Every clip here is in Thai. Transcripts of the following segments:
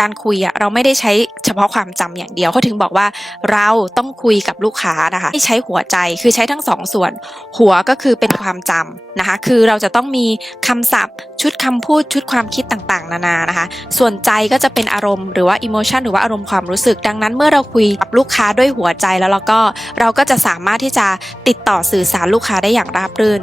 การคุยอะเราไม่ได้ใช้เฉพาะความจำอย่างเดียวเขาถึงบอกว่าเราต้องคุยกับลูกค้านะคะให้ใช้หัวใจคือใช้ทั้งสองส่วน หัวก็คือเป็นความจำนะคะ คือเราจะต้องมีคำศัพท์ ชุดคำพูดชุดความคิดต่างๆ นานานะคะ ส่วนใจก็จะเป็นอารมณ์หรือว่า emotion หรือว่าอารมณ์ความรู้สึก ดังนั้นเมื่อเราคุยกับลูกค้าด้วยหัวใจแล้วเราก็เราก็จะสามารถที่จะติดต่อสื่อสารลูกค้าได้อย่างราบรื่น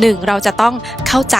หนึ่งเราจะต้องเข้าใจ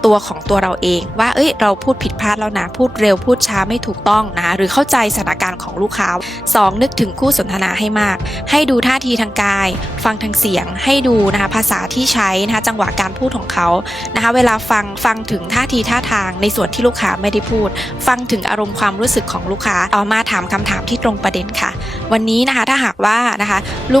ตัวของตัวเราเอง ว่าเอ้ยเราพูดผิดพลาดแล้วนะพูดเร็วพูดช้าไม่ถูกต้องนะหรือเข้าใจสถานการณ์ของลูกค้า 2. นึกถึงคู่สนทนาให้มาก ให้ดูท่าทีทางกาย ฟังทางเสียง ให้ดูนะคะภาษาที่ใช้นะคะจังหวะการพูดของเขานะคะเวลาฟังฟังถึงท่าทีท่าทางในส่วนที่ลูกค้าไม่ได้พูด ฟังถึงอารมณ์ความรู้สึกของลูกค้าต่อมาถามคำถามที่ตรงประเด็นค่ะ วันนี้นะคะถ้าหากว่านะคะลู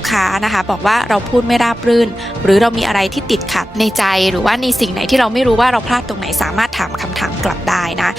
กค้านะคะบอกว่าเราพูดไม่ราบรื่น หรือเรามีอะไรที่ติดขัดในใจหรือว่าในสิ่งไหนที่เราไม่รู้ว่าเราพลาดตรงไหนสามารถถามคำถามกลับได้นะ